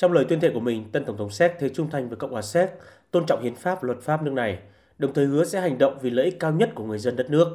Trong lời tuyên thệ của mình, tân Tổng thống Séc thế trung thành với Cộng hòa Séc, tôn trọng hiến pháp và luật pháp nước này, đồng thời hứa sẽ hành động vì lợi ích cao nhất của người dân đất nước.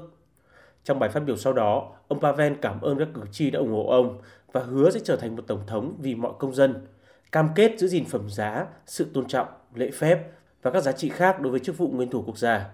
Trong bài phát biểu sau đó, ông Pavel cảm ơn các cử tri đã ủng hộ ông và hứa sẽ trở thành một tổng thống vì mọi công dân, cam kết giữ gìn phẩm giá, sự tôn trọng, lễ phép và các giá trị khác đối với chức vụ nguyên thủ quốc gia.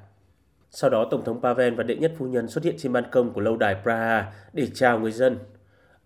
Sau đó, Tổng thống Pavel và đệ nhất phu nhân xuất hiện trên ban công của lâu đài Praha để chào người dân.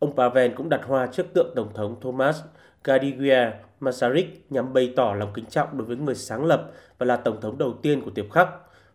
Ông Pavel cũng đặt hoa trước tượng Tổng thống Thomas Gadigia Masaryk nhằm bày tỏ lòng kính trọng đối với người sáng lập và là Tổng thống đầu tiên của Tiệp Khắc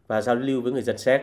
và giao lưu với người dân Séc.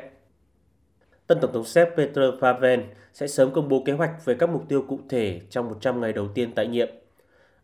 Tân Tổng thống Séc Petr Pavel sẽ sớm công bố kế hoạch về các mục tiêu cụ thể trong 100 ngày đầu tiên tại nhiệm.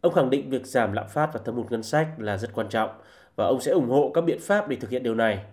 Ông khẳng định việc giảm lạm phát và thâm hụt ngân sách là rất quan trọng và ông sẽ ủng hộ các biện pháp để thực hiện điều này.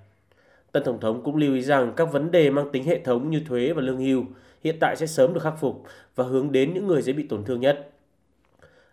Tân Tổng thống cũng lưu ý rằng các vấn đề mang tính hệ thống như thuế và lương hưu hiện tại sẽ sớm được khắc phục và hướng đến những người dễ bị tổn thương nhất.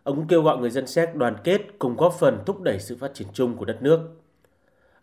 Ông cũng kêu gọi người dân Séc đoàn kết cùng góp phần thúc đẩy sự phát triển chung của đất nước.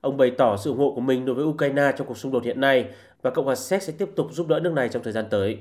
Ông bày tỏ sự ủng hộ của mình đối với Ukraine trong cuộc xung đột hiện nay và Cộng hòa Séc sẽ tiếp tục giúp đỡ nước này trong thời gian tới.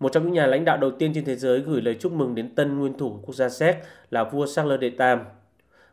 Một trong những nhà lãnh đạo đầu tiên trên thế giới gửi lời chúc mừng đến tân nguyên thủ quốc gia Séc là vua Charles đệ Tam.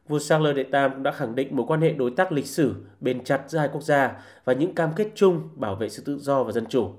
Vua Charles đệ Tam cũng đã khẳng định mối quan hệ đối tác lịch sử, bền chặt giữa hai quốc gia và những cam kết chung bảo vệ sự tự do và dân chủ.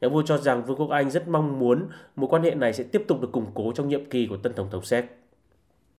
Nhà vua cho rằng Vương quốc Anh rất mong muốn mối quan hệ này sẽ tiếp tục được củng cố trong nhiệm kỳ của tân tổng thống Séc.